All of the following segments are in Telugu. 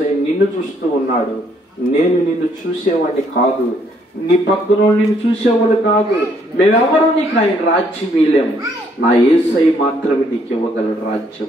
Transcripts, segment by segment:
ఏసై నిన్ను చూస్తూ ఉన్నాడు. నేను నిన్ను చూసేవాడిని కాదు. నీ పక్కన నిన్ను చూసేవాడు కాదు. మేమెవరూ నీకు ఆయన రాజ్యం ఇవ్వలేము నా ఏసై మాత్రమే నీకు ఇవ్వగలడు రాజ్యం.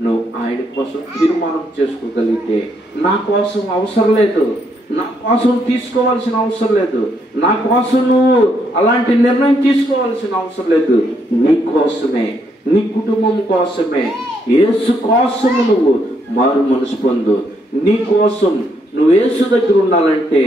నువ్వు ఆయన కోసం తీర్మానం చేసుకోగలిగితే నా కోసం అవసరం లేదు. నా కోసం తీసుకోవాల్సిన అవసరం లేదు. నా కోసం నువ్వు అలాంటి నిర్ణయం తీసుకోవాల్సిన అవసరం లేదు. నీ కోసమే నీ కుటుంబం కోసమే యేసు కోసం నువ్వు మారు మనసు పొందు. నీ కోసం నువ్వు యేసు దగ్గర ఉండాలంటే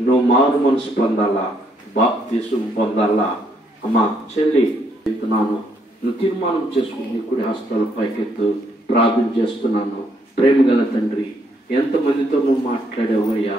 నువ్వు మారు మనసు పొందాలా బాప్తీసం పొందాలా? అమ్మా చెల్లి చెప్తున్నాను నువ్వు తీర్మానం చేసుకుని నీ కుడి హస్తాల పైకెత్తు ప్రార్థన చేస్తున్నాను. ప్రేమ గల తండ్రి ఎంతమందితో నువ్వు మాట్లాడావయ్యా?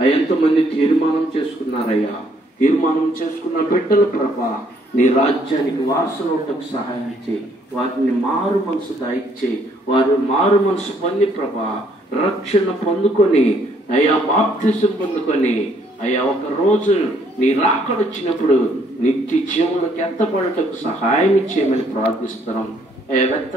ఆ ఎంతమంది తీర్మానం చేసుకున్నారయ్యా? తీర్మానం చేసుకున్న బిడ్డల ప్రభా నీ రాజ్యానికి వాసన ఉండకు సహాయం చేయి వారిని మారు మనసు దాయిచ్చే వారు మారు మనసు పొంది ప్రభా రక్షణ పొందుకొని అయా బాప్తిసం పొందుకొని అయ్యా ఒక రోజు నీ రాకడొచ్చినప్పుడు నిత్య జీవులకు ఎత్తపడటకు సహాయం చేయమని ప్రార్థిస్తున్నాం. అయ్యా వెత్త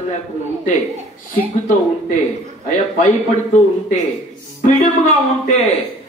లేకుండా ఉంటే సిగ్గుతో ఉంటే అయ్యా భయపడుతూ ఉంటే పిడుముగా ఉంటే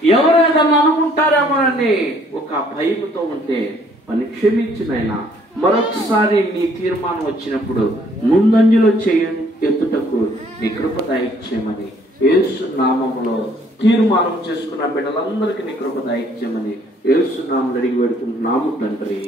ఎవరేదన్నా అనుకుంటారేమోనని ఒక భయముతో ఉంటే అని క్షమించినైనా మరొకసారి నీ తీర్మానం వచ్చినప్పుడు ముందంజలో చేయ ఎత్తుటకు నీ కృప దయచేయమని యేసు నామములో తీర్మానం చేసుకున్న బిడ్డలందరికీ నీ కృప దయచేయమని యేసు నామం అడిగి పెడుకుంటున్నాము తండ్రి.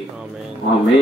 ఆమె